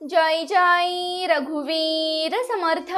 जय जय रघुवीर समर्थ.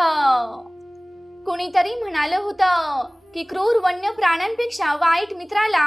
कुणीतरी म्हणालं होतं की क्रूर वन्य प्राण्यांपेक्षा वाईट मित्राला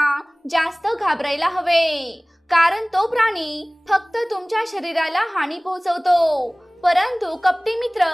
जास्त घाबरायला हवे. कारण तो प्राणी फक्त तुमच्या शरीराला हानी पोहोचवतो परंतु कपटी मित्र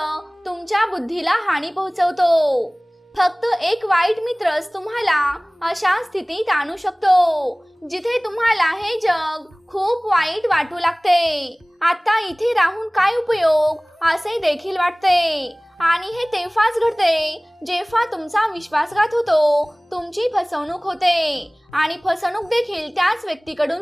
तुमच्या बुद्धीला हानी पोहोचवतो. फक्त एक वाईट मित्रच तुम्हाला अशा स्थितीत आणू शकतो जिथे तुम्हाला हे जग खूप वाईट वाटू लागते. आता इथे राहून काय उपयोग? असे देखील वाटते. आणि हे तेव्हाच घडते जेव्हा तुमचा विश्वासघात होतो. तुमची फसवणूक होते. आणि फसवणूक देखील त्याच व्यक्तीकडून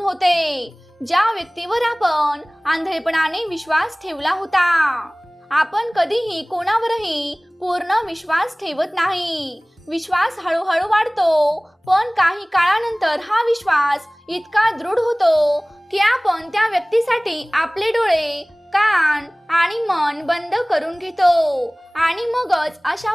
होते. ज्या व्यक्तीवर आपण आंधळेपणाने विश्वास ठेवला होता. आपण कधीही कोणावरही पूर्ण विश्वास ठेवत नाही. विश्वास हळूहळू वाढतो. पण काही काळानंतर हा विश्वास इतका दृढ होतो की आपण त्या व्यक्तीसाठी आपले डोळे कान आणि मन बंद करून घेतो. आणि मगच अशा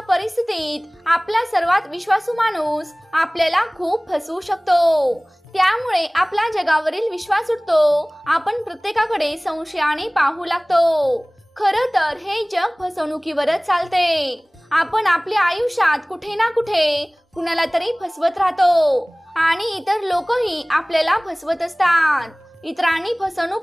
परिस्थितीत आपला सर्वात विश्वासू माणूस आपल्याला खूप फसवू शकतो. त्यामुळे आपला जगावरील विश्वास उठतो. आपण प्रत्येकाकडे संशयाने पाहू लागतो. खरं तर हे जग फसवणुकीवरच चालते. आपण आपल्या आयुष्यात कुठे ना कुठे कुणाला तरी फसवत राहतो. आणि इतर लोकही आपल्याला फसवत असतात. इतरांनी फसवणूक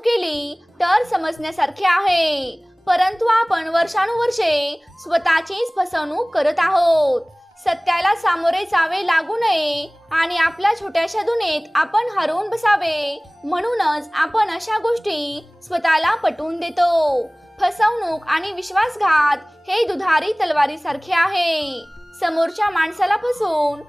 केली तर समजण्यासारखे आहे. परंतु आपण वर्षानुवर्षे स्वतःचीच फसवणूक करत आहोत. सत्याला सामोरे जावे लागू नये आणि आपल्या छोट्याशा दुनेत आपण हरवून बसावे. म्हणूनच आपण अशा गोष्टी स्वतःला पटवून देतो. फसवणूक आणि विश्वासघात हे दुधारी तलवारीसारखे आहे. समोरच्या माणसाला फसवून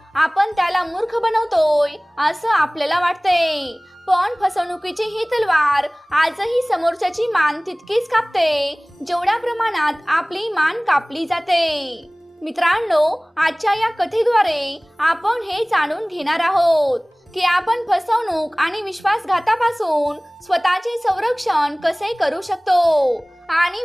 आपण त्याला मूर्ख बनवतोय असं आपल्याला वाटते पण फसवणुकीची ही तलवार आजही समोरच्याची मान तितकीच कापते. जेवढ्या प्रमाणात आपली मान कापली जाते. मित्रांनो आजच्या या कथेद्वारे आपण हे जाणून घेणार आहोत की आपण फसवणूक आणि विश्वासघातापासून स्वतःचे संरक्षण कसे करू शकतो? आणि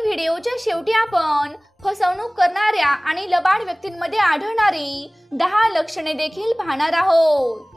व्हिडिओच्या शेवटी आपण फसवणूक करणाऱ्या आणि लबाड व्यक्तींमध्ये आढळणारी दहा लक्षणे देखील पाहणार आहोत.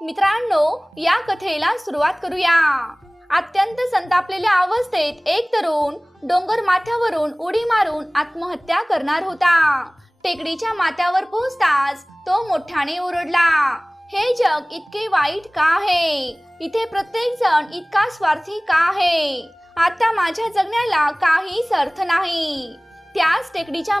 मित्रांनो या कथेला सुरुवात करूया. अत्यंत संतापलेल्या अवस्थेत एक तरुण डोंगर माथ्यावरून उडी मारून आत्महत्या करणार होता. टेकडीच्या माथ्यावर पोहोचताच तो मोठ्याने ओरडला हे जग इतके वाईट का आहे? इथे प्रत्येक जण इतका स्वार्थी का आहे? आता माझ्या जगण्याला काहीच अर्थ नाही. त्याच टेकडीच्या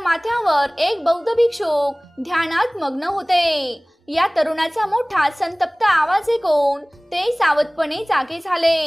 माथ्यावर एक बौद्ध भिक्षुक ध्यानात मग्न होते. या तरुणाचा मोठा संतप्त आवाज ऐकून ते सावधपणे जागे झाले.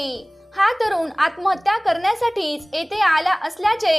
हा तरुण आत्महत्या करण्यासाठीच येथे आला असल्याचे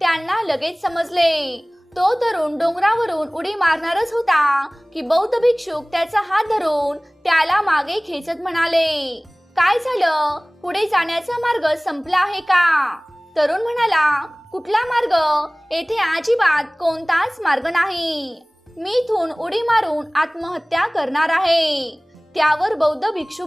त्यांना लगेच समजले. तो तरुण डोंगरावरून उडी मारणारच होता की बौद्ध भिक्षुक त्याचा हात धरून त्याला मागे खेचत म्हणाले काय झालं? पुढे जाण्याचा मार्ग संपला आहे का? तरुण म्हणाला कुठला मार्ग? येथे अजिबात कोणताच मार्ग नाही. मी इथून उडी मारून आत्महत्या करणार आहे. त्यावर बौद्ध भिक्षू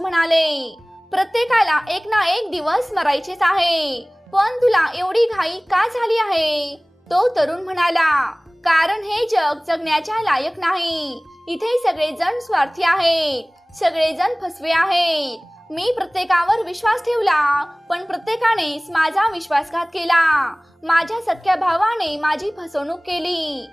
म्हणाले प्रत्येकाला एक ना एक दिवस मरायचेच आहे. पण तुला एवढी घाई का झाली आहे? तो तरुण म्हणाला कारण हे जग जगण्याच्या लायक नाही. इथे सगळेजण स्वार्थी आहेत. सगळेजण फसवे आहेत. मी प्रत्येकावर विश्वास ठेवला पण प्रत्येकानेच माझा विश्वासघात केला. माझ्या सख्या भावाने माझी फसवणूक केली.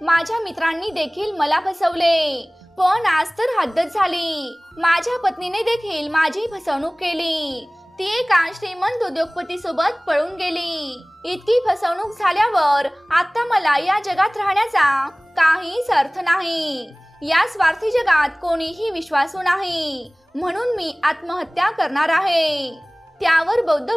माझ्या मित्रांनी देखील मला फसवले. पण आज तर हद्दच झाली. माझ्या पत्नीने देखील माझी फसवणूक केली. ती एका श्रीमंत उद्योगपती सोबत पळून गेली. इतकी फसवणूक झाल्यावर आता मला या जगात राहण्याचा काहीच अर्थ नाही. या स्वार्थी जगात कोणीही विश्वासू नाही. म्हणून मी आत्महत्या करणार आहे. त्यावर बौद्ध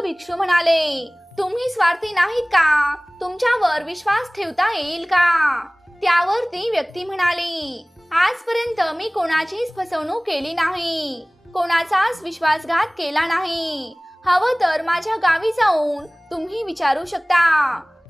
भिक्षू म्हणाले तुम्ही स्वार्थी नाहीत का? तुमच्यावर विश्वास ठेवता येईल का? त्यावर ती व्यक्ती म्हणाली आजपर्यंत मी कोणाचीच फसवणूक केली नाही. कोणाचाच विश्वासघात केला नाही. हवं तर माझ्या गावी जाऊन तुम्ही विचारू शकता.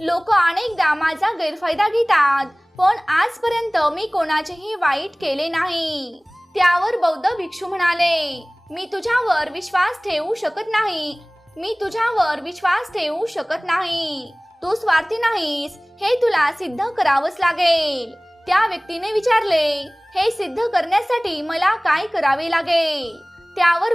लोक अनेकदा माझा गैरफायदा घेतात पण आजपर्यंत मी कोणाचेही वाईट केले नाही. त्यावर बौद्ध भिक्षू म्हणाले मी तुझ्यावर विश्वास ठेवू शकत नाही. मी तुझ्यावर विश्वास ठेवू शकत नाही. तू स्वार्थी नाहीस हे तुला सिद्ध करावंच लागेल. त्या व्यक्तीने विचारले हे सिद्ध करण्यासाठी मला काय करावे लागेल? त्यावर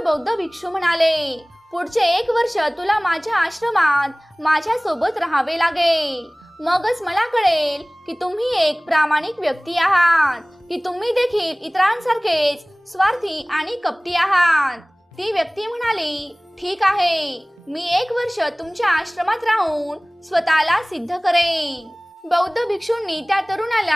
बौद्ध भिक्षू म्हणाले पुढचे एक वर्ष तुला माझ्या आश्रमात माझ्या सोबत राहावे लागेल. मगच मला कळेल की तुम्ही एक प्रामाणिक व्यक्ती आहात की तुम्ही देखील इतरांसारखेच स्वार्थी आणि कपटी आहात. ती व्यक्ती म्हणाली ठीक आहे मी एक वर्ष तुमच्या आश्रमात राहून स्वतःला सिद्ध करेन. बौद्ध भिक्षूंनी त्या तरुणाला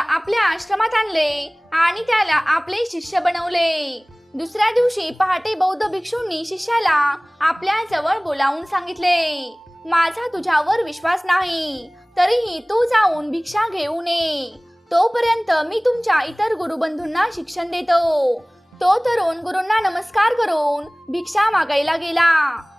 आपल्या आश्रमात आणले आणि त्याला आपले शिष्य बनवले. दुसऱ्या दिवशी पहाटे बौद्ध भिक्षूंनी शिष्याला आपल्या जवळ बोलावून सांगितले माझा तुझ्यावर विश्वास नाही तरीही तू जाऊन भिक्षा घेऊ नये तोपर्यंत मी तुमच्या इतर गुरुबंधूंना शिक्षण देतो. तो तरुण गुरूंना नमस्कार करून भिक्षा मागायला गेला.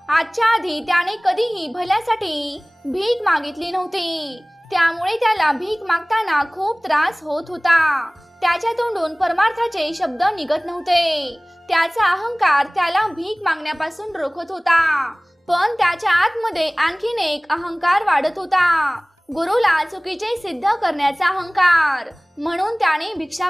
आजच्या आधी त्याने कधीही भल्यासाठी भीक मागितली नव्हती. त्यामुळे त्याला भीक मागताना खूप त्रास होत होता. त्याच्या तोंडून परमार्थाचे शब्द निघत नव्हते. त्याचा अहंकार त्याला भीक मागण्यापासून रोखत होता. पण त्याच्या आतमध्ये आणखीन एक अहंकार वाढत होता. गुरुला चुकीचे सिद्ध करण्याचा अहंकार म्हणून त्याने भिक्षा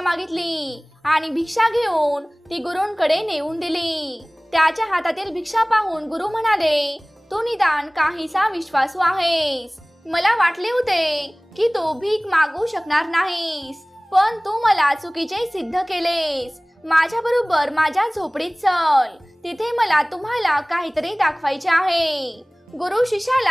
मागितली आणि भिक्षा घेऊन ती गुरूंकडे नेऊन दिली. त्याच्या हातातील भिक्षा पाहून गुरु म्हणाले तू निदान काहीसा विश्वासू आहेस. मला वाटले होते की तू भीक मागू शकणार नाहीस पण तू मला चुकीचे सिद्ध केलेस. माझ्या बरोबर माझ्या झोपडीत चल तिथे मला तुम्हाला काहीतरी दाखवायचे आहे. गुरु शिष्याला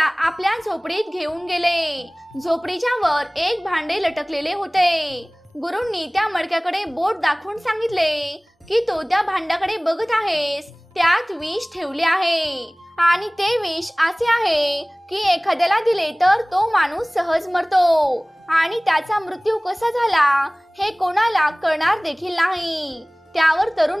आपल्या झोपडीत घेऊन गेले. झोपडीच्या वर एक भांडे लटकलेले होते. गुरुंनी त्या मडक्याकडे बोट दाखवून सांगितले की तो त्या भांड्याकडे बघत आहेस त्यात विष ठेवले आहे. आणि ते विष असे आहे की एखाद्याला दिले तर तो माणूस सहज मरतो. आणि त्याचा मृत्यू कसा झाला हे कोणाला कळणार देखील नाही. त्यावर तरुण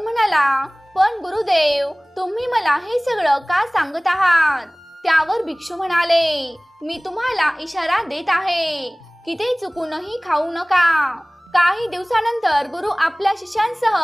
म्हणाला पण गुरुदेव तुम्ही मला हे सगळं का सांगत आहात? त्यावर भिक्षू म्हणाले मी तुम्हाला इशारा देत आहे की ते चुकूनही खाऊ नका. काही दिवसानंतर गुरु आपल्या शिष्यांसह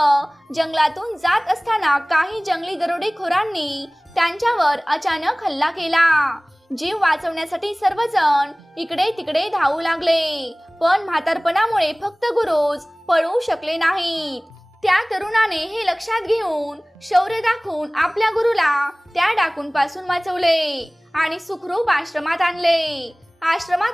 जंगलातून जात असताना काही जंगली दरोडेखोरांनी त्यांच्यावर अचानक हल्ला केला. जीव वाचवण्यासाठी सर्वजण इकडे तिकडे धावू लागले पण म्हातारपणामुळे फक्त गुरुज पळू शकले नाहीत. त्या तरुणाने हे लक्षात घेऊन शौर्य दाखवून आपल्या गुरुला त्या डाकूंपासून वाचवले आणि सुखरूप आश्रमात आणले. आश्रमात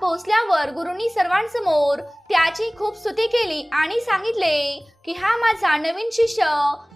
पोहोचल्यावर गुरुंनी सर्वांसमोर त्याची खूप स्तुती केली आणि सांगितले की हा माझा नवीन शिष्य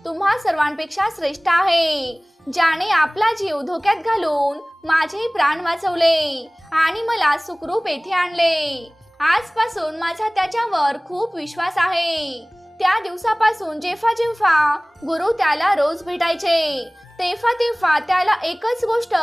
तुम्हा सर्वांपेक्षा श्रेष्ठ आहे. ज्याने आपला जीव धोक्यात घालून माझे प्राण वाचवले आणि मला सुखरूप येथे आणले. आजपासून माझा त्याच्यावर खूप विश्वास आहे. त्या दिवसापासून जेव्हा जेव्हा गुरु त्याला रोज भेटायचे तेव्हा तेव्हा त्याला एकच गोष्ट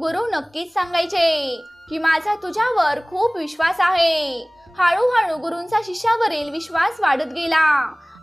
गुरु नक्कीच सांगायचे. की माझा तुझ्यावर खूप विश्वास आहे. हळूहळू गुरूंचा शिष्यावरील विश्वास वाढत गेला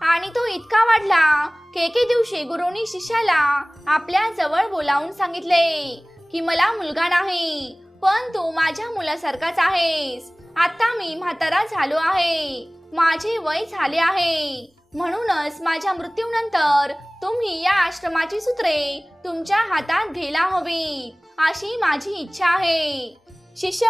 आणि तो इतका वाढला की एके दिवशी गुरुनी शिष्याला आपल्या जवळ बोलावून सांगितले की मला मुलगा नाही पण तू माझ्या मुलासारखाच आहेस. आता मी म्हातारा झालो आहे. माझे वय झाले आहे. म्हणूनच माझ्या मृत्यूनंतर तुम्ही या आश्रमाची सूत्रे तुमच्या हातात घ्यायला हवी अशी माझी इच्छा आहे. शिष्य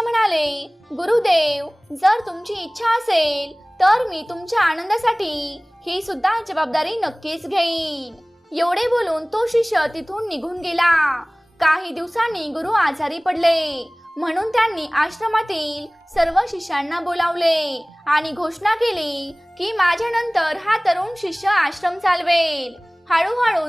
म्हणाले गुरुदेव जर तुमची इच्छा असेल तर मी तुमच्या आनंदासाठी ही सुद्धा जबाबदारी नक्कीच घेईन. एवढे बोलून तो शिष्य तिथून निघून गेला. काही दिवसांनी गुरु आजारी पडले. म्हणून त्यांनी आश्रमातील सर्व शिष्यांना बोलावले आणि घोषणा केली की माझ्यानंतर हा तरुण शिष्य आश्रम चालवेल. हळूहळू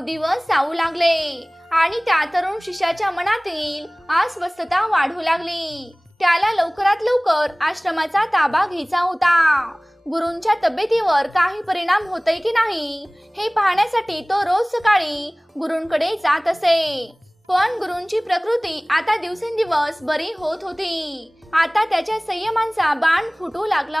दिवस जाऊ लागले. आणि त्या तरुण शिष्याच्या मनातील अस्वस्थता वाढू लागली. त्याला लवकरात लवकर आश्रमाचा ताबा घ्यायचा होता. गुरूंच्या तब्येतीवर काही परिणाम होतय की नाही हे पाहण्यासाठी तो रोज सकाळी गुरूंकडे जात असे. पण गुरूंची प्रकृती आता दिवसेंदिवस बरी होत होती. आता त्याच्या संयमांचा बाण फुटू लागला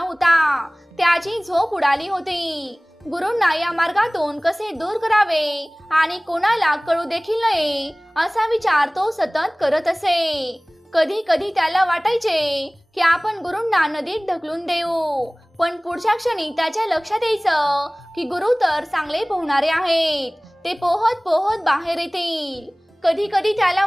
होता. त्याची झोप उडाली होती. गुरूंना या मार्गातून कसे दूर करावे आणि कोणाला कळू देखील नये असा विचार तो सतत करत असे. कधी कधी त्याला वाटायचे की आपण गुरूंना नदीत ढकलून देऊ पण पुढच्या क्षणी त्याच्या लक्षात यायचं की गुरु तर चांगले पोहणारे आहेत ते पोहत पोहत बाहेर येतील. कधी कधी त्याला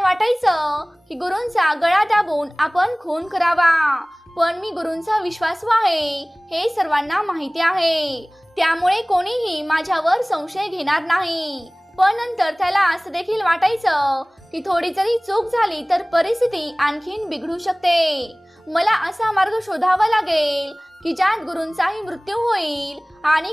वाटायचं की गुरूंचा गळा दाबून आपण खून करावा पण मी गुरूंचा विश्वासू आहे हे सर्वांना माहिती आहे. त्यामुळे कोणीही माझ्यावर संशय घेणार नाही. पण नंतर त्याला असं देखील वाटायचं की थोडी जरी चूक झाली तर परिस्थिती आणखीन बिघडू शकते. मला असा मार्ग शोधावा लागेल की ज्यात गुरूंचाही मृत्यू होईल आणि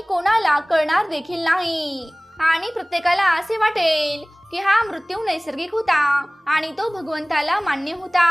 कोणाला कळणार देखील नाही. आणि प्रत्येकाला असे वाटेल की हा मृत्यू नैसर्गिक होता आणि तो भगवंताला मान्य होता.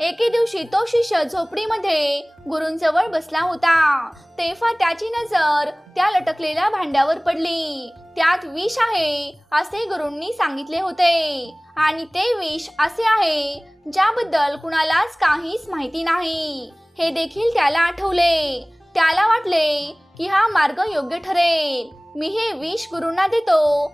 एके दिवशी तो शिष्य झोपडीमध्ये गुरूंजवळ बसला होता. तेव्हा त्याची नजर त्या लटकलेल्या भांड्यावर पडली. त्यात विष आहे असे गुरूंनी सांगितले होते. आणि ते विष असे आहे ज्याबद्दल कुणालाच काहीच माहिती नाही. हे देखील त्याला आठवले. त्याला वाटले की हा मार्ग योग्य ठरेल. मी हे विष गुरूंना देतो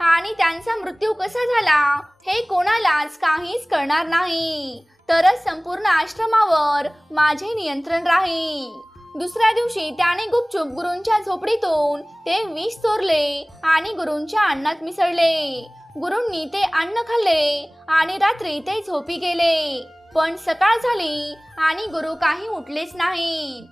आणि त्यांचा मृत्यू कसा झाला हे कोणालाच काहीच कळणार नाही. तरच संपूर्ण आश्रमावर माझे नियंत्रण राहील. दुसऱ्या दिवशी त्याने गुपचूप गुरूंच्या झोपडीतून ते विष चोरले आणि गुरूंच्या अन्नात मिसळले. गुरूंनी ते अन्न खाल्ले आणि रात्री ते झोपी गेले. पण सकाळ झाली आणि गुरु काही उठलेच नाही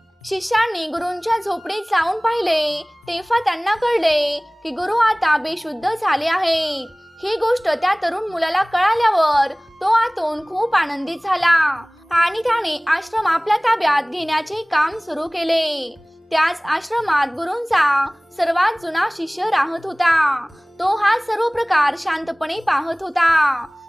शिष्यांनी गुरूंच्या झोपडीत जाऊन पाहिले तेव्हा त्यांना कळले की गुरु आता बेशुद्ध झाले आहेत. ही गोष्ट त्या तरुण मुलाला कळाल्यावर तो आतून खूप आनंदित झाला. आणि त्याने आश्रम आपल्या ताब्यात घेण्याचे काम सुरू केले. त्याच आश्रमात गुरूंचा सर्वात जुना शिष्य राहत होता. तो हा सर्व प्रकार शांतपणे पाहत होता.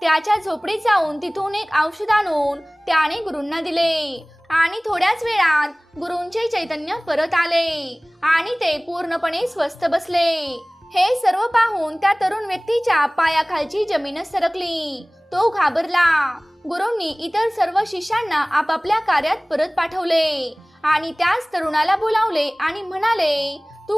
त्याच्या झोपडीत जाऊन तिथून एक औषध आणून त्याने गुरूंना दिले. आणि थोड्याच वेळात गुरूंचे चैतन्य परत आले. आणि ते पूर्णपणे स्वस्थ बसले. हे सर्व पाहून त्या तरुण व्यक्तीच्या पायाखालची जमीनच सरकली. तो घाबरला. गुरुंनी इतर सर्व शिष्यांना आपापल्या कार्यात परत पाठवले आणि त्याच तरुणाला बोलावले आणि म्हणाले तू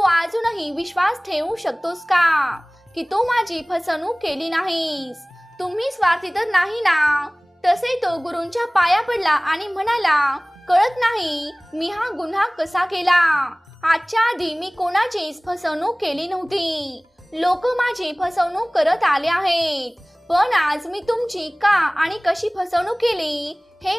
अजूनही विश्वास ठेवू शकतोस का? की तू माझी फसवणूक केली नाहीस? तुम्ही स्वार्थी तर नाही ना? तसे तो गुरूंच्या पाया पडला आणि म्हणाला कळत नाही मी हा गुन्हा कसा केला. आजच्या आधी मी कोणाचीच फसवणूक केली नव्हती. लोक माझी फसवणूक करत आले आहेत. पण आज मी तुमची का आणि कशी फसवणूक केली हे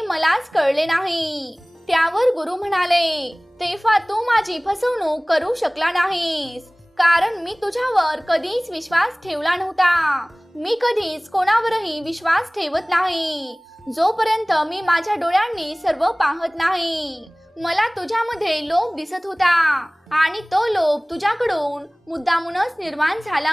मलाच कळले नाही. त्यावर गुरु म्हणाले तेव्हा तू माझी फसवणूक करू शकला नाहीस. कारण मी तुझ्यावर कधीच विश्वास ठेवला नव्हता. मी कधीच कोणावरही विश्वास ठेवत नाही. जोपर्यंत मी माझ्या डोळ्यांनी सर्व पाहत नाही मला तुझ्यामध्ये लोभ दिसत होता. आणि तो लोभ तुझ्याकडून मुद्दामूनच निर्माण झाला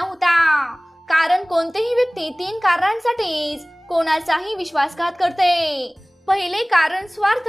होता. कारण कोणतीही व्यक्ती तीन कारणांसाठीच कोणाचाही विश्वासघात करते. पहिले कारण स्वार्थ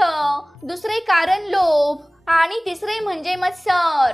दुसरे कारण लोभ आणि तिसरे म्हणजे मत्सर.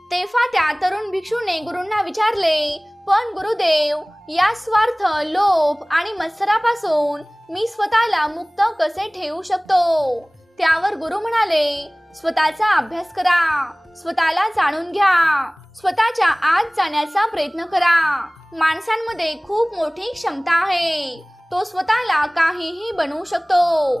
तेव्हा त्या तरुण भिक्षूने गुरूंना विचारले पण गुरुदेव या स्वार्थ लोभ आणि मत्सरापासून मी स्वतःला मुक्त कसे ठेवू शकतो? त्यावर गुरु म्हणाले स्वतःचा अभ्यास करा. स्वतःला जाणून घ्या. स्वतःच्या आत जाण्याचा प्रयत्न करा. माणसांमध्ये खूप मोठी क्षमता आहे. तो स्वतःला काहीही बनवू शकतो.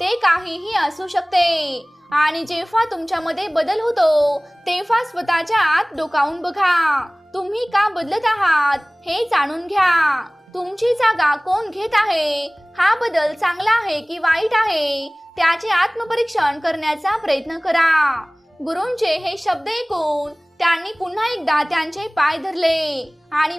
ते काहीही असू शकते. आणि जेव्हा तुमच्यामध्ये बदल होतो तेव्हा स्वतःच्या आत डोकावून बघा. तुम्ही का बदलत आहात हे जाणून घ्या. तुमची जागा कोण घेत आहे? हा बदल चांगला आहे की वाईट आहे? त्याचे आत्मपरीक्षण करण्याचा प्रयत्न करा. गुरुंचे हे शब्द ऐकून त्यांनी पुन्हा एकदा त्यांचे पाय धरले आणि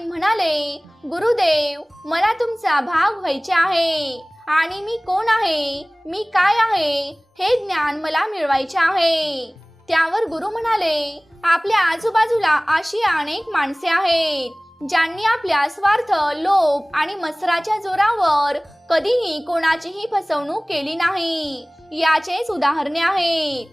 म्हणाले गुरुदेव मला तुमचा भाग व्हायचे आहे. आणि मी कोण आहे? मी काय आहे? हे ज्ञान मला मिळवायचे आहे. त्यावर गुरु म्हणाले आपल्या आजूबाजूला अशी अनेक माणसे आहेत. ज्यांनी आपल्या स्वार्थ लोभ आणि मत्सराच्या जोरावर कधीही कोणाचीही फसवणूक केली नाही. याचेच उदाहरणे आहेत.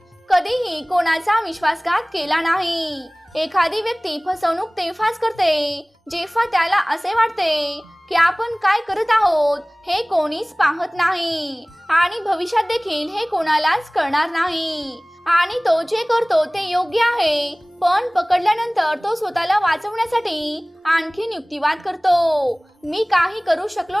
कधीही कोणाचा विश्वासघात केला नाही. एखादी व्यक्ती फसवणूक तेव्हाच करते जेव्हा त्याला असे वाटते की आपण काय करत आहोत हे कोणीच पाहत नाही आणि भविष्यात देखील हे कोणालाच कळणार नाही. आणि तो जे करतो ते योग्य आहे. पण पकडल्यानंतर तो स्वतःला वाचवण्यासाठी आणखी युक्तिवाद करतो. मी काही करू शकलो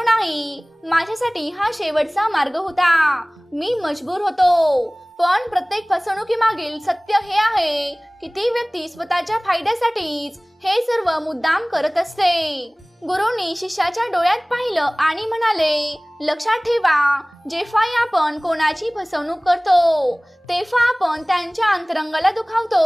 नाही. माझ्यासाठी हा शेवटचा मार्ग होता. मी मजबूर होतो. पण प्रत्येक फसवणुकीमागील सत्य हे आहे की ती व्यक्ती स्वतःच्या फायद्यासाठीच हे सर्व मुद्दाम करत असते. गुरुनी शिष्याच्या डोळ्यात पाहिलं आणि म्हणाले लक्षात ठेवा जेव्हाही आपण कोणाची फसवणूक करतो तेव्हा आपण त्यांच्या अंतरंगाला दुखावतो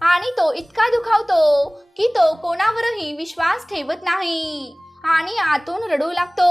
आणि तो इतका दुखावतो की तो कोणावरही विश्वास ठेवत नाही आणि आतून रडू लागतो.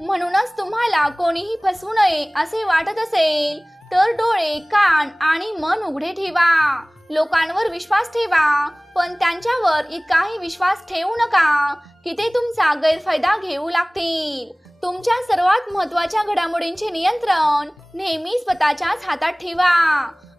म्हणूनच तुम्हाला कोणीही फसवू नये असे वाटत असेल तर डोळे कान आणि मन उघडे ठेवा. लोकांवर विश्वास ठेवा पण त्यांच्यावर इतकाही विश्वास ठेवू नका की ते तुमचा गैरफायदा घेऊ लागतील. तुमच्या सर्वात महत्त्वाच्या घडामोडींचे नियंत्रण नेहमी स्वतःच्याच हातात ठेवा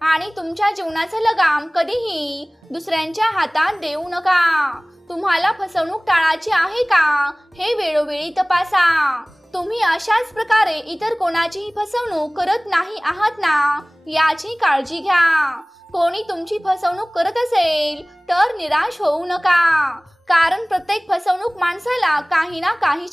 आणि तुमच्या जीवनाचा लगाम कधीही दुसऱ्यांच्या हातात देऊ नका. तुम्हाला फसवणूक टाळायची आहे का हे वेळोवेळी तपासा. तुम्ही अशाच प्रकारे इतर कोणाचीही फसवणूक करत नाही आहात ना याची काळजी घ्या. कोणी तुमची फसवणूक करत असेल तर निराश होऊ नका. कारण प्रत्येक फसवणूक माणसाला काही ना काही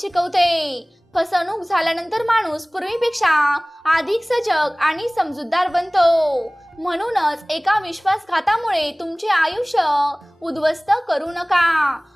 शिकवते. फसवणूक झाल्यानंतर माणूस पूर्वीपेक्षा अधिक सजग आणि समजूतदार बनतो. म्हणूनच एका विश्वासघातामुळे तुमचे आयुष्य उद्ध्वस्त करू नका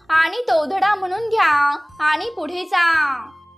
आणि तो धडा म्हणून घ्या आणि पुढे जा.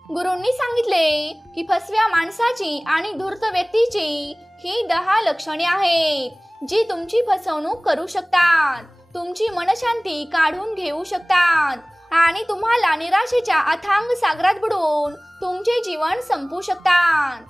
गुरूंनी सांगितले की फसव्या माणसाची आणि धूर्त व्यक्तीची ही दहा लक्षणे आहेत. जी तुमची फसवणूक करू शकतात. तुमची मनशांती काढून घेऊ शकतात. आणि तुम्हाला निराशेच्या अथांग सागरात बुडवून तुमचे जीवन संपू शकतात.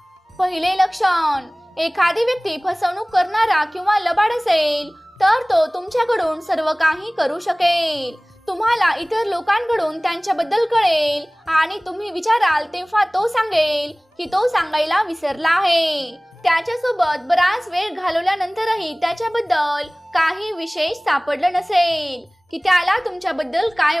पहिले लक्षण एखादी व्यक्ती फसवणूक करणारा किंवा लबाड असेल तर तो तुमच्याकडून सर्व काही करू शकेल. तुम्हाला इतर लोकांकडून त्यांच्याबद्दल कळेल आणि तुम्ही विचाराल तेव्हा तो सांगेल की तो सांगायला विसरला आहे. त्याच्यासोबत बराच वेळ घालवल्यानंतरही त्याच्याबद्दल काही विशेष सापडलं नसेल. की त्याला तुमच्याबद्दल काय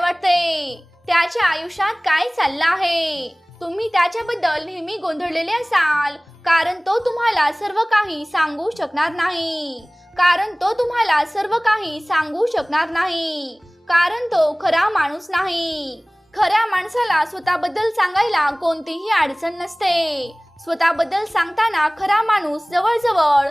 वाटते त्याच्या आयुष्यात काय चाललं आहे? तुम्ही त्याच्याबद्दल नेहमी गोंधळलेले असाल कारण तो तुम्हाला सर्व काही सांगू शकणार नाही. कारण तो तुम्हाला सर्व काही सांगू शकणार नाही. कारण तो खरा माणूस नाही. खऱ्या माणसाला स्वतःबद्दल सांगायला कोणतीही अडचण नसते. स्वतःबद्दल सांगताना खरा माणूस जवळजवळ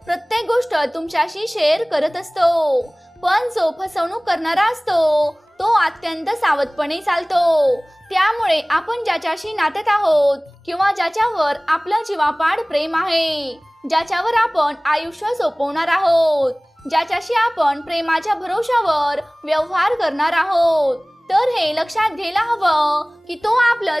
प्रत्येक गोष्ट तुमच्याशी शेअर करत असतो. पण जो फसवणूक करणारा असतो तो अत्यंत सावधपणे चालतो. त्यामुळे आपण ज्याच्याशी नात्यात आहोत किंवा ज्याच्यावर आपलं जीवापाड प्रेम आहे ज्याच्यावर आपण आयुष्य सोपवणार आहोत ज्याच्याशी आपण प्रेमाच्या भरोशावर व्यवहार करणार आहोत तर हे लक्षात घ्यायला हवं की तो आपलं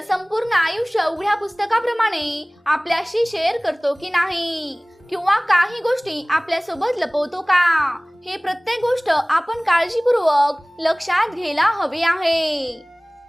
संपूर्ण आयुष्य उघड्या पुस्तकाप्रमाणे आपल्याशी शेअर करतो की नाही? किंवा काही गोष्टी आपल्यासोबत लपवतो का? हे प्रत्येक गोष्ट आपण काळजीपूर्वक लक्षात घ्यायला हवी आहे.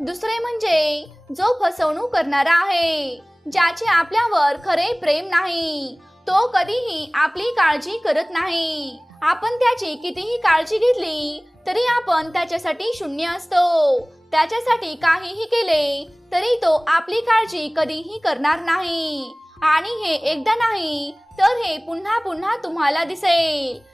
दुसरे म्हणजे जो फसवणूक करणारा आहे ज्याचे आपल्यावर खरे प्रेम नाही तो कधीही आपली काळजी करत नाही. आपण त्याची कितीही काळजी घेतली तरी आपण त्याच्यासाठी शून्य असतो. त्याच्यासाठी काहीही केले तरी तो आपली काळजी कधीही करणार नाही. आणि हे एकदा नाही तर हे पुन्हा पुन्हा तुम्हाला दिसेल.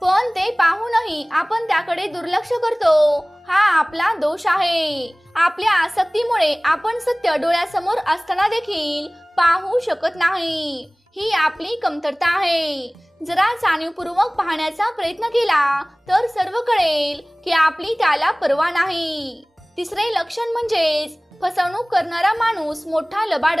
पण ते पाहूनही आपण त्याकडे दुर्लक्ष करतो. हा आपला दोष आहे. आपल्या आसक्तीमुळे आपण सत्य डोळ्यासमोर असताना देखील पाहू शकत नाही. ही आपली कमतरता आहे. जरा जाणीवपूर्वक पाहण्याचा प्रयत्न केला तर सर्व कळेल की आपली त्याला पर्वा नाही. तिसरे लक्षण म्हणजेच फसवणूक करणारा माणूस मोठा लबाड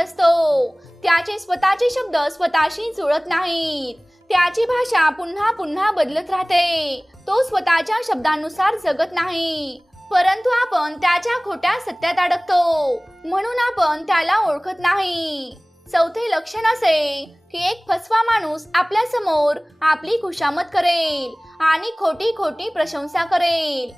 असतो. त्याचे स्वतःचे शब्द स्वतःशी जुळत नाहीत. त्याची भाषा पुन्हा पुन्हा बदलत राहते. तो स्वतःच्या शब्दांनुसार जगत नाही. परंतु आपण त्याच्या खोट्या सत्यात अडकतो. म्हणून आपण त्याला ओळखत नाही. चौथे लक्षण असे की एक फसवा माणूस आपल्यासमोर आपली खुशामत करेल आणि खोटी खोटी प्रशंसा करेल.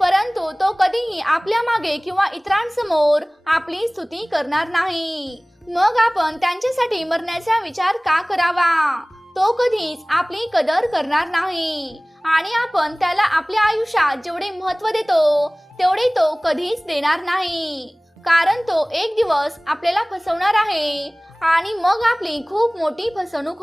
परंतु तो कधीही आपल्या मागे किंवा इतरांसमोर आपली स्तुती करणार नाही. मग आपण त्यांच्यासाठी मरण्याचा विचार का करावा? तो कधीच आपली कदर करणार नाही. आणि आपण त्याला आपल्या आयुष्यात जेवढे महत्त्व देतो तेवढे तो कधीच देणार नाही. कारण तो एक दिवस आपल्याला फसवणार आहे आणि मग आपली खूप मोठी फसवणूक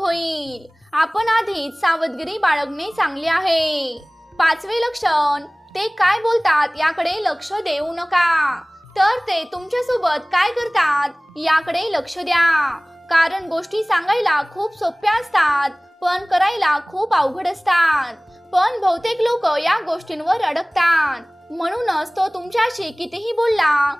होईल. आपण आधीच सावधगिरी बाळगणे चांगले आहे. पाचवे लक्षण ते काय बोलतात याकडे लक्ष देऊ नका. तर ते तुमच्यासोबत काय करतात याकडे लक्ष द्या. कारण गोष्टी सांगायला खूप सोप्या असतात पण करायला खूप अवघड असतात. पण बहुतेक लोक या गोष्टींवर अडकतात. म्हणूनच तो तुमच्याशी कितीही बोलला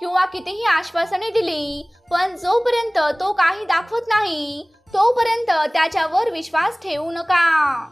किंवा कितीही आश्वासने दिली पण जोपर्यंत तो काही दाखवत नाही तोपर्यंत त्याच्यावर विश्वास ठेवू नका.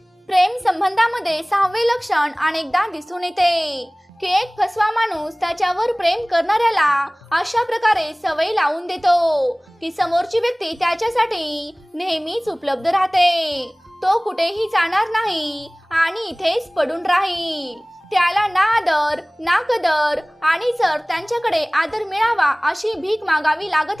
प्रेम संबंधामध्ये सहावे लक्षण अनेकदा दिसून येते. की एक फसवा माणूस त्याच्यावर प्रेम करणाऱ्याला अशा प्रकारे सवय लावून देतो की समोरची व्यक्ती त्याच्यासाठी नेहमीच उपलब्ध राहते. तो कुठेही जाणार नाही आणि इथेच पडून राहील. त्याला ना आदर ना कदर आणि जर त्यांच्याकडे आदर मिळावा अशी भीक मागावी लागत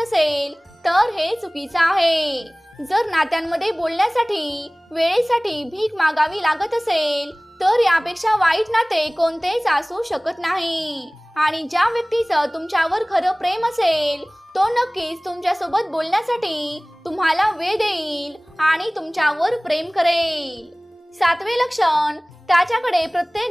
असेल तर हे चुकीचं आहे. जर नात्यांमध्ये बोलण्यासाठी वेळेसाठी भीक मागावी लागत असेल तर यापेक्षा वाईट नाते कोणतेच असू शकत नाही. आणि ज्या व्यक्तीचं तुमच्यावर खरं प्रेम असेल तो नक्कीच तुमच्यासोबत बोलण्यासाठी तुम्हाला वेळ देईल आणि तुमच्यावर प्रेम करेल. सातवे लक्षण त्याच्याकडे प्रत्येक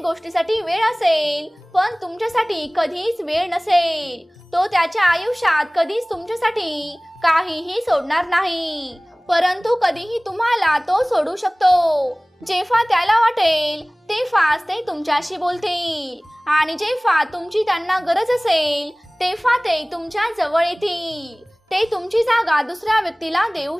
गोष्टीसाठी वेळ असेल पण तुमच्यासाठी कधीच वेळ नसेल. तो त्याच्या आयुष्यात कधीच तुमच्यासाठी काहीही सोडणार नाही. परंतु कधीही तुम्हाला तो सोडू शकतो. जेव्हा त्याला वाटेल तेव्हाच ते तुमच्याशी बोलतील. आणि जेव्हा तुमची त्यांना गरज असेल तेव्हा ते तुमच्या जवळ येतील. ते तुमची जागा दुसऱ्या व्यक्तीला देऊ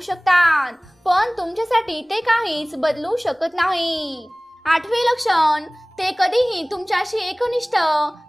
शकतात पण तुमच्यासाठी ते काहीच बदलू शकत नाही. आठवे लक्षण ते कधीही तुमच्याशी एकनिष्ठ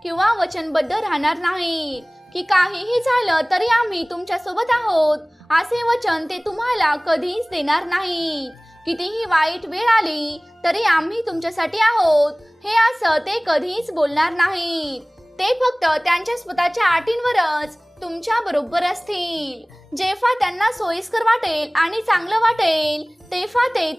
किंवा वचनबद्ध राहणार नाहीत. की काहीही झालं तरी आम्ही तुमच्यासोबत आहोत. असे वचन ते तुम्हाला कधीच देणार नाहीत. कितीही वाईट वेळ आली तरी आम्ही तुमच्यासाठी आहोत. हे असं ते कधीच बोलणार नाहीत. ते फक्त त्यांच्या स्वतःच्या अटींवरच तुमच्या बरोबर असतील. जेव्हा त्यांना सोयीस्कर वाटेल आणि चांगलं वाटेल तेव्हा ते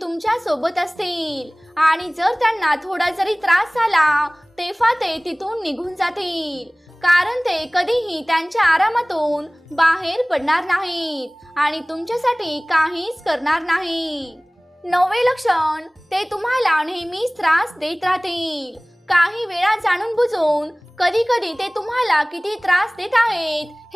तुमच्यासोबत असतील. आणि जर त्यांना थोडा जरी त्रास झाला तेव्हा ते तिथून निघून जातील. कारण ते कधीही त्यांच्या आरामातून बाहेर पडणार नाहीत आणि तुमच्यासाठी काहीच करणार नाही नववे लक्षण ते तुम्हाला नेहमीच त्रास देत राहतील. काही वेळा जाणून बुजून कधी कधी ते तुम्हाला किती त्रास देत आहेत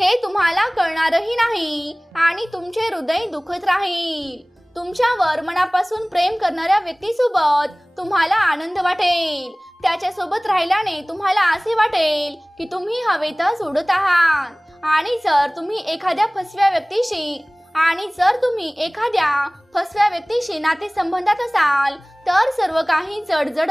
हे तुम्हाला कळणारही नाही आणि तुमचे हृदय दुखत राहील. तुमच्यावर मनापासून प्रेम करणाऱ्या व्यक्तीसोबत तुम्हाला आनंद वाटेल. त्याच्यासोबत राहिल्याने तुम्हाला असे वाटेल की तुम्ही हवेतच उडत आहात. आणि जर तुम्ही एखाद्या फसव्या व्यक्तीशी आणि जर तुम्ही एखाद्या फसव्या व्यक्तीशी नातेसंबंधात असाल तर सर्व काही जडजड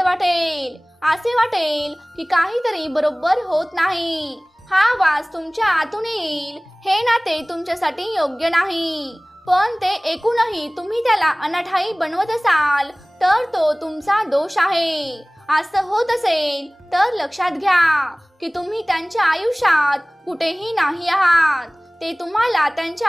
वाटेल. असे वाटेल की काहीतरी बरोबर होत नाही. हा वास तुमच्या आतून येईल. हे नाते तुमच्यासाठी योग्य नाही. पण ते एकूणही तुम्ही त्याला अनाठाई बनवत असाल तर तो तुमचा दोष आहे. असं होत असेल तर लक्षात घ्या की तुम्ही त्यांच्या आयुष्यात कुठेही नाही आहात. ते तुम्हाला त्यांच्या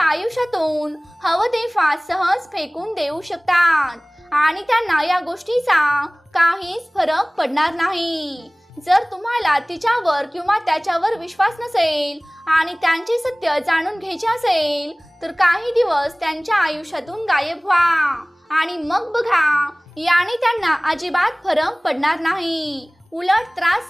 आयुष्यातून हवं ते फास सहज फेकून देऊ शकतात. आणि त्यांना या गोष्टीचा काहीच फरक पडणार नाही. जर तुम्हाला तिच्यावर किंवा त्याच्यावर विश्वास नसेल आणि त्यांचे सत्य जाणून घ्यायचे असेल तर काही दिवस त्यांच्या आयुष्यातून गायब व्हा. आणि मग बघा याने त्यांना अजिबात फरक पडणार नाही. उलट त्रास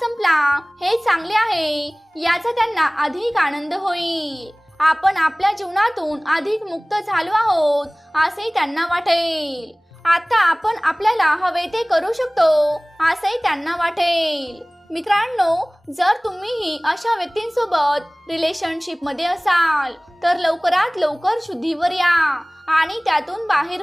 संपला हे चांगले आहे याचा त्यांना अधिक आनंद होईल. आपण आपल्या जीवनातून अधिक मुक्त झालो आहोत असे त्यांना वाटेल. आता आपण आपल्याला हवे ते करू शकतो असंही त्यांना वाटेल. मित्रांनो जर तुम्हीही अशा व्यक्तींसोबत रिलेशनशिपमध्ये असाल तर लवकरात लवकर शुद्धीवर या आणि त्यातून बाहेर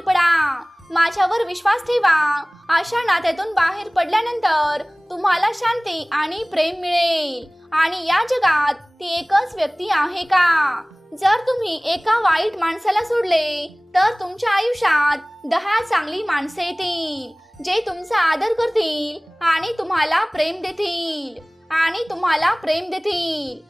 पडा. माझ्यावर विश्वास ठेवा. अशा नात्यातून बाहेर पडल्यानंतर तुम्हाला शांती आणि प्रेम मिळेल. आणि या जगात ती एकच व्यक्ती आहे का? जर तुम्ही एका वाईट माणसाला सोडले तर तुमच्या आयुष्यात दहा चांगली माणसे येतील जे तुमचा आदर करतील आणि तुम्हाला प्रेम देतील आणि तुम्हाला प्रेम देतील.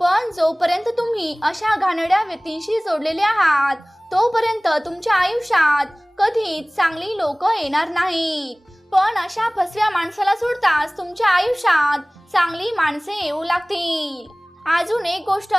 पण जोपर्यंत तुम्ही अशा घाणड्या व्यक्तींशी जोडलेले आहात तोपर्यंत तुमच्या आयुष्यात कधीच चांगली लोक येणार नाहीत. पण अशा फसव्या माणसाला सोडताच तुमच्या आयुष्यात चांगली माणसे येऊ लागतील. अजून एक गोष्ट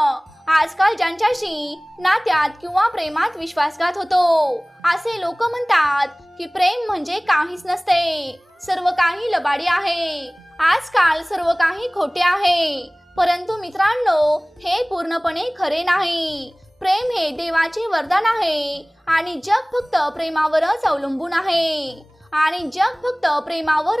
आजकाल ज्यांच्याशी नात्यात किंवा प्रेमात विश्वासघात होतो. असे लोक म्हणतात की प्रेम म्हणजे काहीच नसते. सर्व काही लबाडी आहे. आजकाल सर्व काही खोटे आहे. परंतु मित्रांनो हे पूर्णपणे खरे नाही. प्रेम हे देवाचे वरदान आहे आणि जग फक्त प्रेमावरच अवलंबून आहे. आणि जग फक्त प्रेमावर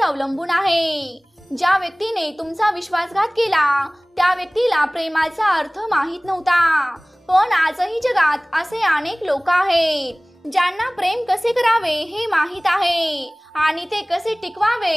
अवलंबून आहे. ज्या व्यक्तीने तुमचा विश्वासघात केला त्या व्यक्तीला प्रेमाचा अर्थ माहीत नव्हता. पण आजही जगात असे अनेक लोक आहेत ज्यांना प्रेम कसे करावे हे माहीत आहे आणि ते कसे टिकवावे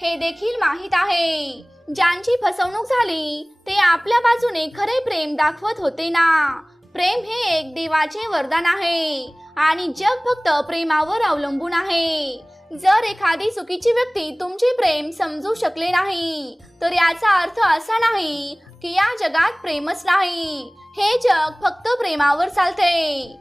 हे देखील माहीत आहे. ज्यांची फसवणूक झाली ते आपल्या बाजूने खरे प्रेम दाखवत होते ना. प्रेम हे एक देवाचे वरदान आहे आणि जग फक्त प्रेमावर अवलंबून आहे. जर एखादी चुकीची व्यक्ती तुमचे प्रेम समजू शकले नाही तर याचा अर्थ असा नाही की या जगात प्रेमच नाही. हे जग फक्त प्रेमावर चालते.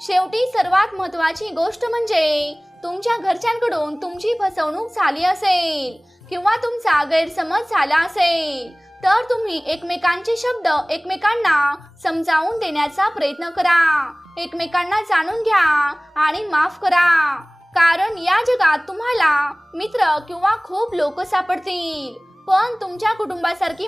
शेवटी सर्वात महत्वाची गोष्ट म्हणजे तुमच्या घरच्यांकडून तुमची फसवणूक झाली असेल किंवा तुमचा गैरसमज झाला असेल तर तुम्ही एकमेकांचे शब्द एकमेकांना समजावून देण्याचा प्रयत्न करा. एकमेकांना जाणून घ्या आणि माफ करा. कारण या जगात तुम्हाला मित्र किंवा खूप लोक सापडतील. पण तुमच्या कुटुंबासारखी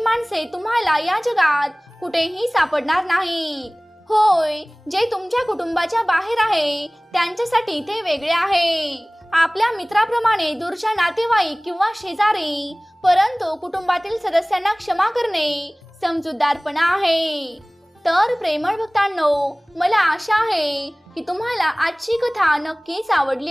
माणसे तुम्हाला या जगात कुठेही सापडणार नाही होय जे तुमच्या कुटुंबाच्या बाहेर आहे त्यांच्यासाठी ते वेगळे आहे. आपल्या मित्राप्रमाणे दूरच्या नातेवाईक किंवा शेजारी परंतु कुटुंबातील सदस्यांना क्षमा करणे समजूतदारपणा आहे. तर प्रेमळ भक्तांनो मला आशा आहे की तुम्हाला आजची कथा नक्कीच आवडली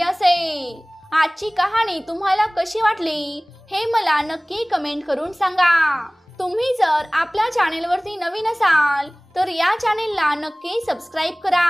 असेल. आजची कहाणी तुम्हाला कशी वाटली हे मला नक्की कमेंट करून सांगा. तुम्ही जर आपल्या चॅनेलवरती नवीन असाल तर या चॅनेलला नक्की सबस्क्राईब करा.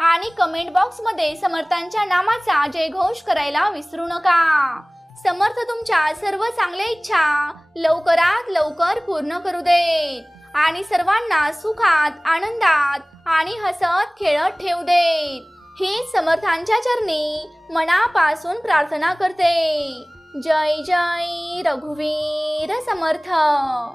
आणि कमेंट बॉक्समध्ये समर्थांच्या नामाचा जयघोष करायला विसरू नका. समर्थ तुमच्या सर्व चांगल्या इच्छा लवकरात लवकर पूर्ण करू देत. आणि सर्वांना सुखात आनंदात आणि हसत खेळत ठेवू देत. ही समर्थांच्या चरणी मनापासून प्रार्थना करते. जय जय रघुवीर समर्थ.